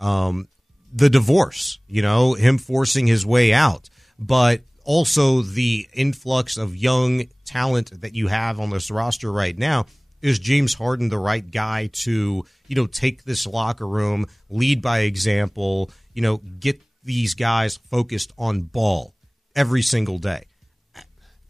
um, the divorce, you know, him forcing his way out but also the influx of young talent that you have on this roster right now. Is James Harden the right guy to, you know, take this locker room, lead by example, you know, get these guys focused on ball every single day?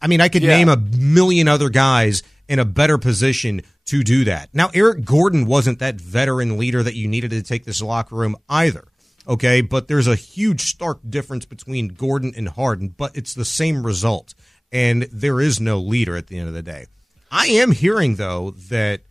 I mean, I could yeah. name a million other guys in a better position to do that. Now, Eric Gordon wasn't that veteran leader that you needed to take this locker room either. Okay, but there's a huge stark difference between Gordon and Harden, but it's the same result. And there is no leader at the end of the day. I am hearing, though, that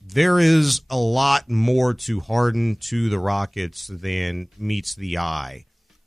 there is a lot more to Harden to the Rockets than meets the eye,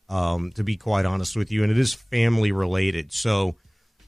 um, to be quite honest with you. And it is family related. So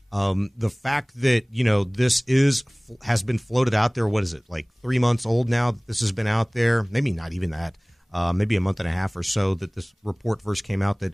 Um, the fact that you know this is has been floated out there. What is it like three months old now? This has been out there. Maybe not even that. Uh, maybe a month and a half or so that this report first came out that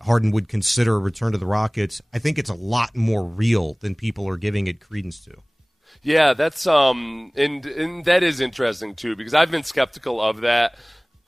Harden would consider a return to the Rockets. I think it's a lot more real than people are giving it credence to. Yeah, that's um, and and that is interesting too because I've been skeptical of that,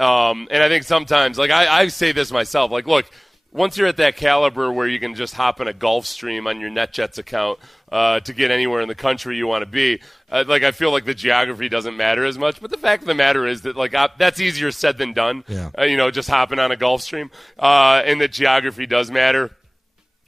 um, and I think sometimes like I, I say this myself, like look, once you're at that caliber where you can just hop in a Gulfstream on your NetJets account uh, to get anywhere in the country you want to be, uh, like I feel like the geography doesn't matter as much. But the fact of the matter is that like uh, that's easier said than done. Yeah. Uh, you know, just hopping on a Gulfstream, uh, and that geography does matter,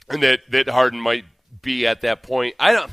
and that that Harden might be at that point. I don't.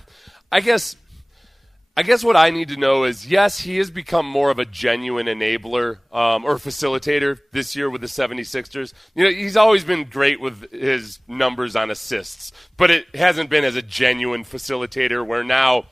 I guess I guess what I need to know is yes, he has become more of a genuine enabler um, or facilitator this year with the 76ers. You know, he's always been great with his numbers on assists, but it hasn't been as a genuine facilitator where now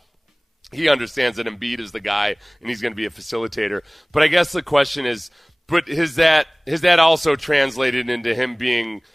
he understands that Embiid is the guy and he's going to be a facilitator. But I guess the question is, but has that has that also translated into him being –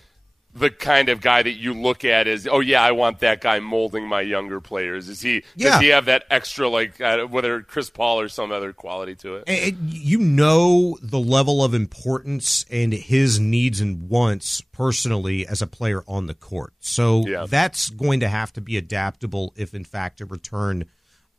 the kind of guy that you look at as, oh yeah, I want that guy molding my younger players. Is he? Yeah. Does he have that extra like uh, whether Chris Paul or some other quality to it? And you know the level of importance and his needs and wants personally as a player on the court. So Yeah. that's going to have to be adaptable if in fact a return,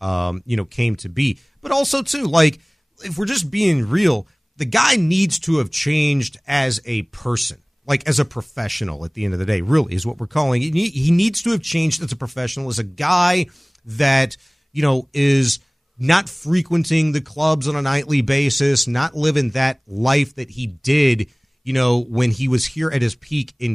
um, you know, came to be. But also too, like if we're just being real, the guy needs to have changed as a person. Like as a professional, at the end of the day, really is what we're calling. He, needs to have changed as a professional, as a guy that you know is not frequenting the clubs on a nightly basis, not living that life that he did, you know, when he was here at his peak in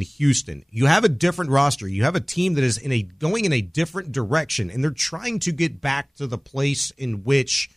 Houston. You have a different roster. You have a team that is in a going in a different direction and they're trying to get back to the place in which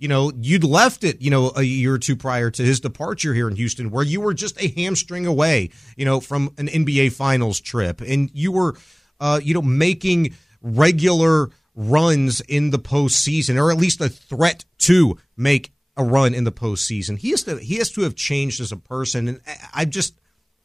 you know, you'd left it, you know, a year or two prior to his departure here in Houston, where you were just a hamstring away, you know, from an NBA Finals trip, and you were, uh, you know, making regular runs in the postseason, or at least a threat to make a run in the postseason. He has to, he has to have changed as a person, and I- I just.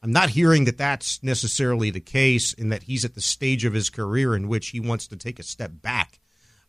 I'm not hearing that that's necessarily the case, and that he's at the stage of his career in which he wants to take a step back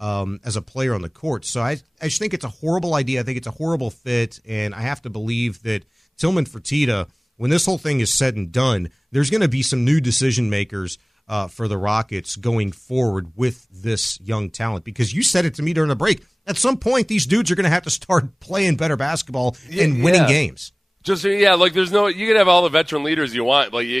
um, as a player on the court. So I, I just think it's a horrible idea. I think it's a horrible fit, and I have to believe that Tillman Fertitta, when this whole thing is said and done, there's going to be some new decision makers uh, for the Rockets going forward with this young talent. Because you said it to me during the break. At some point, these dudes are going to have to start playing better basketball and winning yeah. games. Just yeah, like there's no you can have all the veteran leaders you want, like you,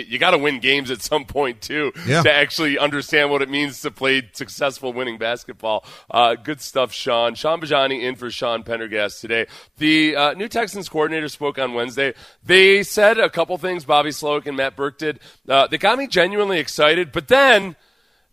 you got to win games at some point too Yeah. to actually understand what it means to play successful winning basketball. Uh, good stuff, Sean. Sean Bajani in for Sean Pendergast today. The uh, new Texans coordinator spoke on Wednesday. They said a couple things. Bobby Slowik and Matt Burke did. Uh, they got me genuinely excited, but then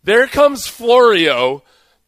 there comes Florio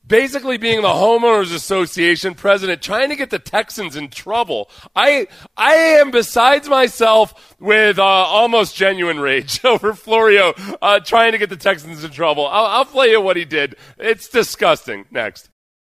basically being the homeowners association president trying to get the texans in trouble. I i am besides myself with uh, almost genuine rage over florio uh, trying to get the texans in trouble. I'll, I'll play you what he did. It's disgusting. Next.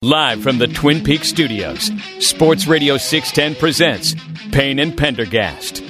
Live from the Twin Peaks studios, Sports Radio 610 presents Payne and Pendergast.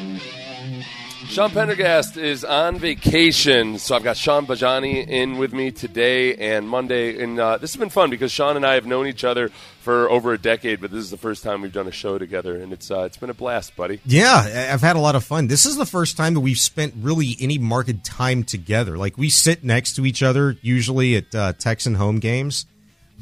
Sean Pendergast is on vacation, so I've got Sean Bajani in with me today and Monday. And uh, this has been fun because Sean and I have known each other for over a decade, but this is the first time we've done a show together, and it's uh, it's been a blast, buddy. Yeah, I've had a lot of fun. This is the first time that we've spent really any marked time together. Like we sit next to each other usually at uh, Texan home games,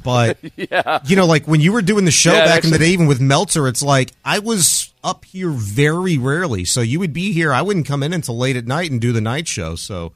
but Yeah. you know, like when you were doing the show Yeah, back in the day, even with Meltzer, it's like I was up here very rarely. So you would be here. I wouldn't come in until late at night and do the night show. So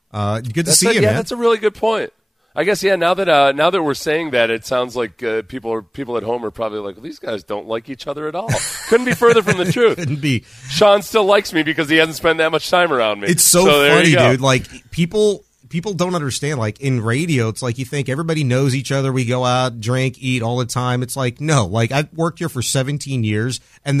uh, good to That's see a, you, yeah, man. that's a really good point. I guess yeah. Now that uh, now that we're saying that, it sounds like uh, people are people at home are probably like, well, these guys don't like each other at all. Couldn't be further from the truth. Couldn't be. Sean still likes me because he hasn't spent that much time around me. It's so, there funny, dude. Like people people don't understand. Like in radio, it's like you think everybody knows each other. We go out, drink, eat all the time. It's like no. Like I've worked here for 17 years, and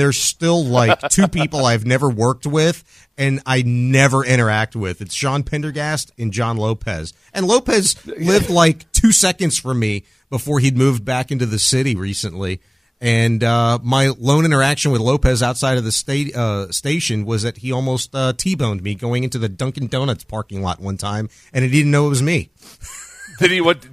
there's still like two people I've never worked with, and I never interact with. It's Sean Pendergast and John Lopez. And Lopez lived like two seconds from me before he'd moved back into the city recently. And uh, my lone interaction with Lopez outside of the state uh, station was that he almost uh, t-boned me going into the Dunkin' Donuts parking lot one time, and he didn't know it was me. did he what?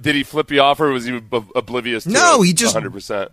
Did he flip you off, or was he ob- oblivious? To No, it he just- 100. percent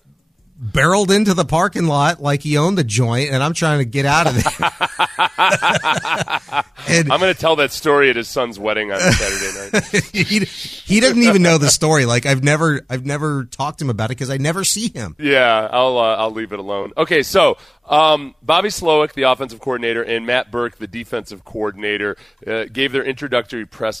barreled into the parking lot like he owned the joint, and I'm trying to get out of there. and I'm going to tell that story at his son's wedding on Saturday night. he, he doesn't even know the story. Like I've never I've never talked to him about it because I never see him. Yeah, I'll uh, I'll leave it alone. Okay, so um, Bobby Slowik, the offensive coordinator, and Matt Burke, the defensive coordinator, uh, gave their introductory press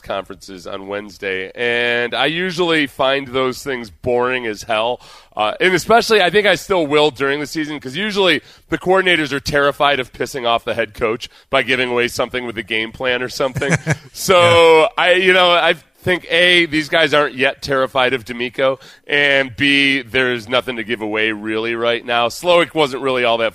conferences on Wednesday, and I usually find those things boring as hell. Uh, and especially, I think I still will during the season because usually the coordinators are terrified of pissing off the head coach by giving away something with a game plan or something. so I, you know, I've think A, these guys aren't yet terrified of DeMeco, and B, there's nothing to give away really right now. Slowik wasn't really all that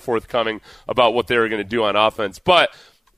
forthcoming about what they were going to do on offense, but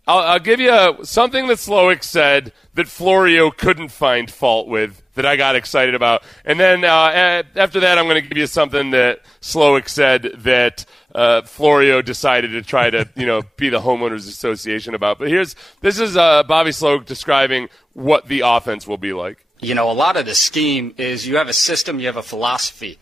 I'll, I'll give you something that Slowik said that Florio couldn't find fault with that I got excited about, and then uh, after that, I'm going to give you something that Slowik said that uh, Florio decided to try to you know be the homeowners association about. But here's this is uh, Bobby Slowik describing what the offense will be like. You know, a lot of the scheme is you have a system, you have a philosophy,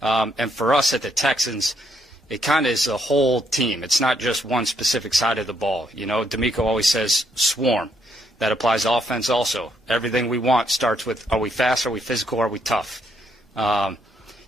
um, and for us at the Texans, it kind of is a whole team. It's not just one specific side of the ball. You know, DeMeco always says swarm. That applies to offense also. Everything we want starts with are we fast, are we physical, are we tough? Um,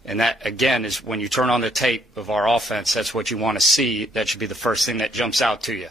and that, again, is when you turn on the tape of our offense, that's what you want to see. That should be the first thing that jumps out to you.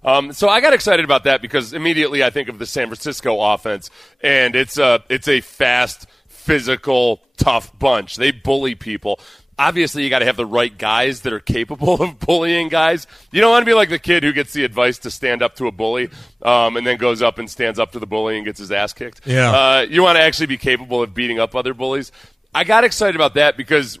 Um, so I got excited about that because immediately I think of the San Francisco offense, and it's a it's a fast, physical, tough bunch. They bully people. Obviously, you got to have the right guys that are capable of bullying guys. You don't want to be like the kid who gets the advice to stand up to a bully, um, and then goes up and stands up to the bully and gets his ass kicked. Yeah. Uh, you want to actually be capable of beating up other bullies. I got excited about that because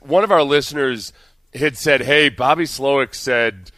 one of our listeners had said, "Hey, Bobby Slowik said."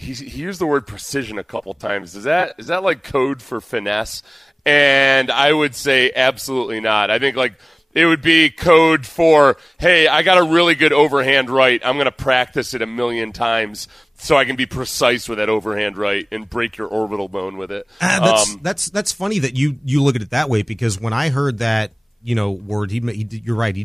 he, he used the word precision a couple times. Is that is that like code for finesse? And I would say absolutely not. I think like it would be code for hey, I got a really good overhand right. I'm going to practice it a million times so I can be precise with that overhand right and break your orbital bone with it. Uh, that's Um, that's that's funny that you you look at it that way because when I heard that you know word, he, he you're right. He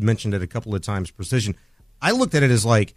mentioned it a couple of times. Precision. I looked at it as like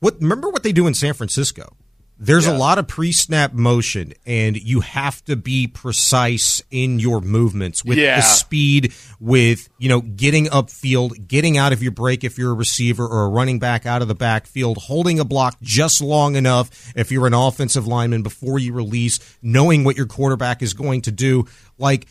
what. Remember what they do in San Francisco. There's Yeah. a lot of pre-snap motion, and you have to be precise in your movements with Yeah. the speed, with you know getting upfield, getting out of your break if you're a receiver or a running back out of the backfield, holding a block just long enough if you're an offensive lineman before you release, knowing what your quarterback is going to do. Like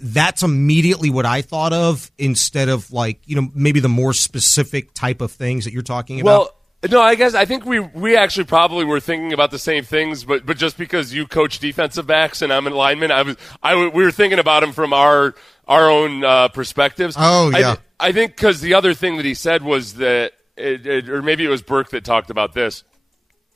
that's immediately what I thought of instead of like you know maybe the more specific type of things that you're talking about. Well, no, I guess I think we we actually probably were thinking about the same things, but but just because you coach defensive backs and I'm an lineman, I was I w- we were thinking about them from our our own uh, perspectives. Oh, I yeah. th- I, think because the other thing that he said was that, it, it, or maybe it was Burke that talked about this,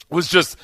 was just.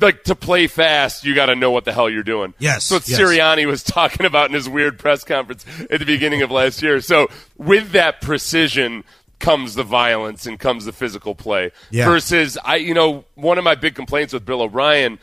Like to play fast, you got to know what the hell you're doing. Yes, So what yes. Sirianni was talking about in his weird press conference at the beginning of last year. So with that precision comes the violence and comes the physical play. Yeah. Versus I you know, one of my big complaints with Bill O'Brien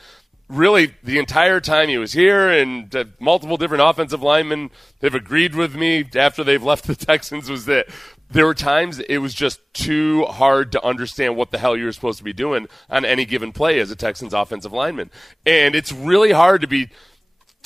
really the entire time he was here and uh, multiple different offensive linemen have agreed with me after they've left the Texans was that there were times it was just too hard to understand what the hell you were supposed to be doing on any given play as a Texans offensive lineman. And it's really hard to be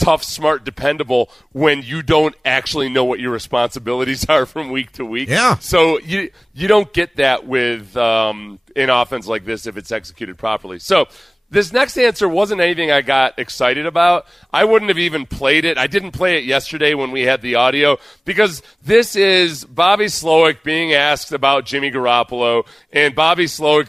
tough, smart, dependable when you don't actually know what your responsibilities are from week to week. Yeah. So you you don't get that with um, an offense like this if it's executed properly. So this next answer wasn't anything I got excited about. I wouldn't have even played it. I didn't play it yesterday when we had the audio because this is Bobby Slowik being asked about Jimmy Garoppolo and Bobby Slowik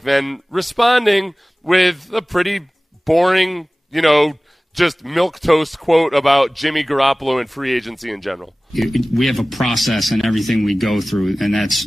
then responding with a pretty boring, you know, just milk toast quote about Jimmy Garoppolo and free agency in general. we have a process and everything we go through, and that's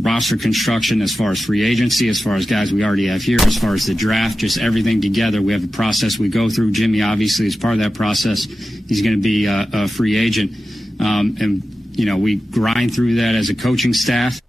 roster construction as far as free agency, as far as guys we already have here, as far as the draft, just everything together. We have a process we go through. Jimmy obviously is part of that process. He's going to be a, a free agent, um, and you know we grind through that as a coaching staff.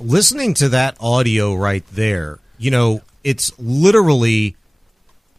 Listening to that audio right there, you know, it's literally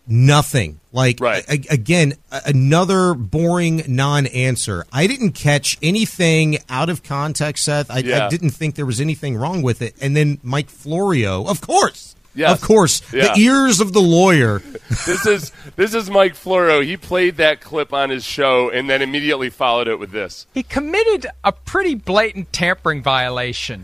nothing. Like Right. a- again, another boring non-answer. I didn't catch anything out of context, Seth. I, Yeah. I didn't think there was anything wrong with it. And then Mike Florio, of course, Yes. of course, Yeah. the ears of the lawyer. this is this is Mike Florio. He played that clip on his show and then immediately followed it with this. He committed a pretty blatant tampering violation.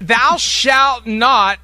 Thou shalt not,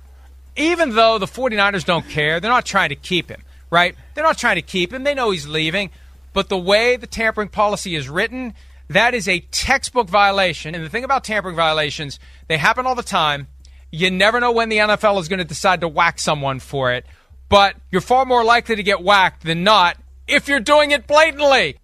even though the 49ers don't care, they're not trying to keep him, right? They're not trying to keep him. They know he's leaving. But the way the tampering policy is written, that is a textbook violation. And the thing about tampering violations, they happen all the time. You never know when the NFL is going to decide to whack someone for it. But you're far more likely to get whacked than not if you're doing it blatantly.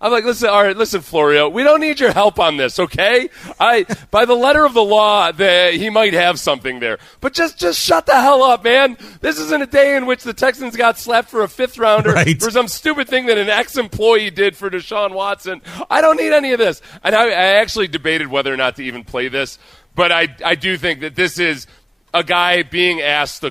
I'm like, listen, all right, listen, Florio, we don't need your help on this, okay? I, by the letter of the law, the, he might have something there, but just, just shut the hell up, man. This isn't a day in which the Texans got slapped for a fifth rounder Right. for some stupid thing that an ex-employee did for Deshaun Watson. I don't need any of this. And I, I actually debated whether or not to even play this, but I, I do think that this is a guy being asked the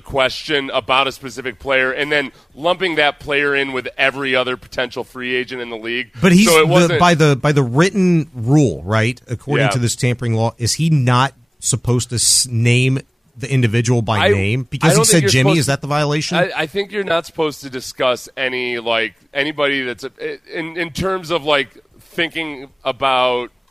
question about a specific player and then lumping that player in with every other potential free agent in the league. But he's so the, by the by the written rule, right? According Yeah. to this tampering law, is he not supposed to name the individual by I- name because he said Jimmy? Is that the violation? I, I think you're not supposed to discuss any like anybody that's a, in in terms of like thinking about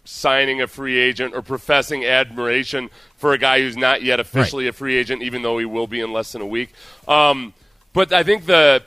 signing a free agent or professing admiration for a guy who's not yet officially a free agent, even though he will be in less than a week. Um, but I think the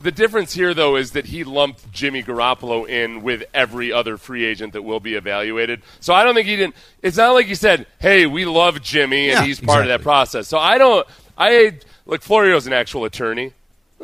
the difference here, though, is that he lumped Jimmy Garoppolo in with every other free agent that will be evaluated. So I don't think he didn't. It's not like he said, "Hey, we love Jimmy and Yeah, he's part of that process." So I don't. I look. Florio's an actual attorney,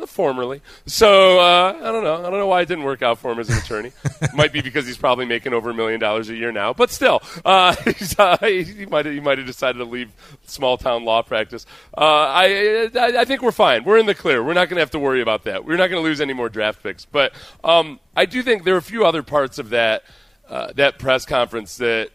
formerly. So uh, I don't know. I don't know why it didn't work out for him as an attorney. might be because he's probably making over a million dollars a year now. But still, uh, he's, uh, he might he might have decided to leave small town law practice. Uh, I, I I think we're fine. We're in the clear. We're not going to have to worry about that. We're not going to lose any more draft picks. But um, I do think there are a few other parts of that uh, that press conference that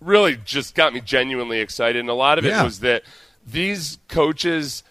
really just got me genuinely excited. And a lot of it Yeah. was that these coaches,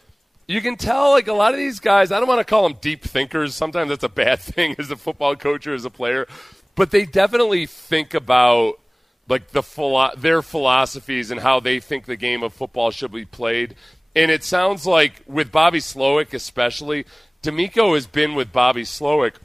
you can tell, like a lot of these guys, I don't want to call them deep thinkers. Sometimes that's a bad thing as a football coach or as a player, but they definitely think about like the philo- their philosophies and how they think the game of football should be played. And it sounds like with Bobby Slowik especially, DeMeco has been with Bobby Slowik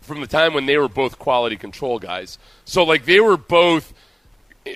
from the time when they were both quality control guys. So like they were both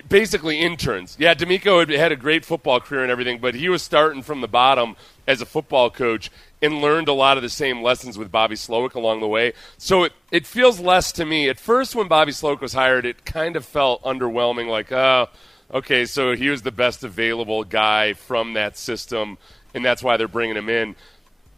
basically interns. Yeah, DeMeco had had a great football career and everything, but he was starting from the bottom as a football coach and learned a lot of the same lessons with Bobby Slowik along the way. So it, it feels less to me. At first, when Bobby Slowik was hired, it kind of felt underwhelming, like, oh, okay, so he was the best available guy from that system, and that's why they're bringing him in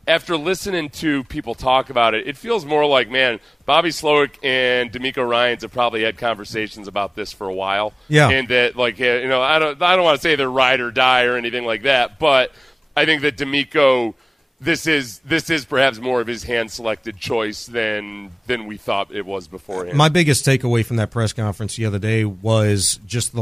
after listening to people talk about it, it feels more like, man, Bobby Slowik and DeMeco Ryans have probably had conversations about this for a while. Yeah. and that, like, you know, I don't, I don't want to say they're ride or die or anything like that, but I think that DeMeco, this is this is perhaps more of his hand selected choice than than we thought it was beforehand. My biggest takeaway from that press conference the other day was just the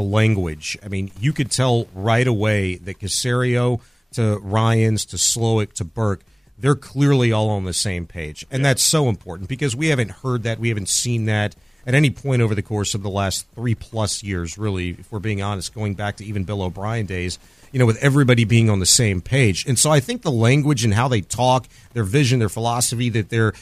language. I mean, you could tell right away that Caserio to Ryans to Slowik to Burke, they're clearly all on the same page. And that's so important because we haven't heard that, we haven't seen that at any point over the course of the last three plus years, really, if we're being honest, going back to even Bill O'Brien days, you know, with everybody being on the same page. And so I think the language and how they talk, their vision, their philosophy that they're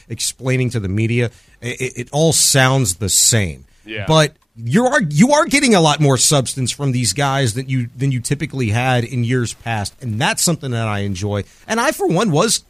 explaining to the media, it, it all sounds the same. Yeah. But you are you are getting a lot more substance from these guys than you than you typically had in years past, and that's something that I enjoy. And I, for one, was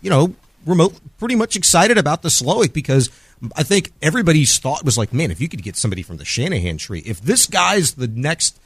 you know, remote pretty much excited about the Slowik because I think everybody's thought was like, man, if you could get somebody from the Shanahan tree, if this guy's the next,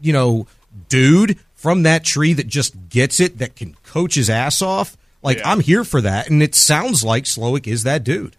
you know, dude from that tree that just gets it, that can coach his ass off, like Yeah. I'm here for that. And it sounds like Slowik is that dude.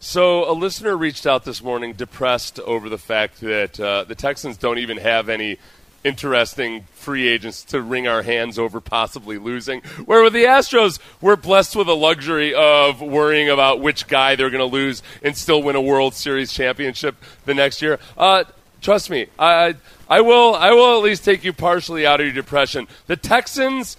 So a listener reached out this morning, depressed over the fact that uh, the Texans don't even have any interesting free agents to wring our hands over possibly losing. Where with the Astros, we're blessed with a luxury of worrying about which guy they're going to lose and still win a World Series championship the next year. Uh, trust me, I, I will. I will at least take you partially out of your depression. The Texans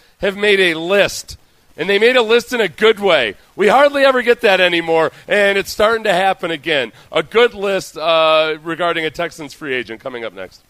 have made a list And they made a list in a good way. We hardly ever get that anymore, and it's starting to happen again. A good list uh, regarding a Texans free agent coming up next.